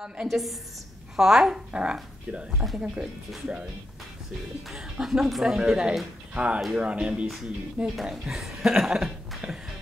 Um, and just hi. All right. G'day. I think I'm good. It's Australian. Serious. I'm not Not saying American. g'day. Hi, you're on NBC. No thanks.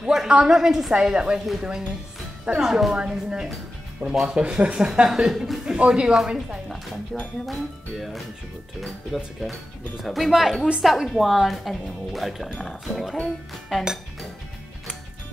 What? I'm not meant to say that we're here doing this. That's your line, isn't it? What am I supposed to say? Or do you want me to say last time? Do you like me peanut butter? yeah, I can should put two but that's okay. We'll just have We might. today. We'll start with one and then we'll. Okay, work on that, nice, I like okay. And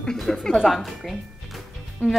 We'll go from because. I'm cooking. And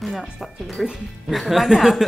then now it's stuck to the roof roof of my mouth.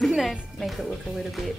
and then make it look a little bit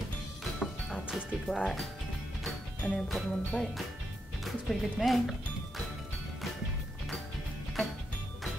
artistic like, and then pop them on the plate. Looks pretty good to me.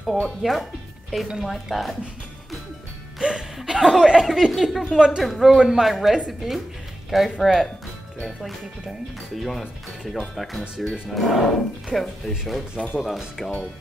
Or yep, even like that. However you want to ruin my recipe, go for it. Okay. Hopefully people don't. So you want to kick off back on a serious note? Cool. Are Cool. you sure? Because I thought that was gold.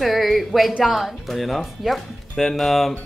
So we're done. Funny enough. Yep. Then um,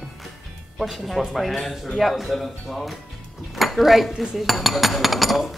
Wash your just hands, wash my please. hands for yep. another seventh time. Great decision. It's all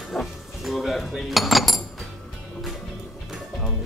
about cleaning. Um.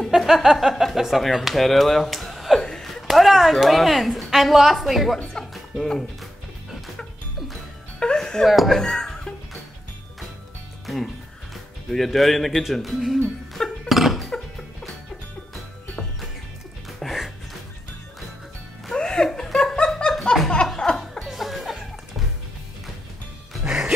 There's something I prepared earlier. Well done. Clean hands. And lastly, what? Mm. Where am I? Mm. You get dirty in the kitchen.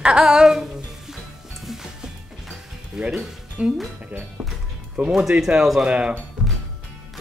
Um. You ready? mhm. Okay. For more details on our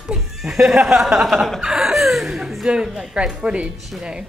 It's doing like great footage, you know.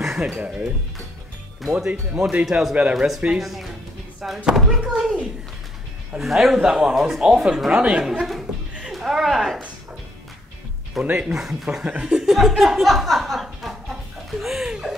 okay, ready? For more details, more details about our recipes. Hang on, hang on. You started too quickly. I nailed that one. I was off and running. All right. For neat.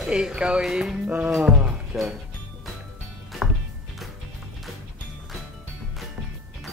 Keep going. oh, okay.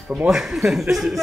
For more, this is,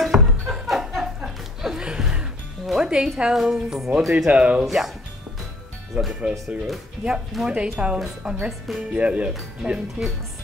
More details. for more details. Yeah. Is that the first two words? Yep. More Yeah, details on recipes, Yeah, yeah. training yeah. tips,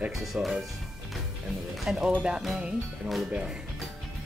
Exercise and the rest. and all about me. And all about.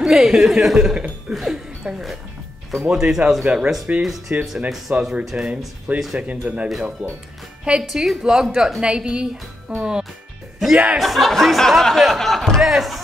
Me. For more details about recipes, tips, and exercise routines, please check into the Navy Health blog. Head to blog.navy. Oh. Yes! She stopped it! Yes!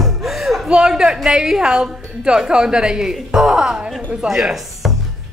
blog.navyhealth.com.au. Ah, it was like Yes!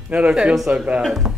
Now I don't feel so bad.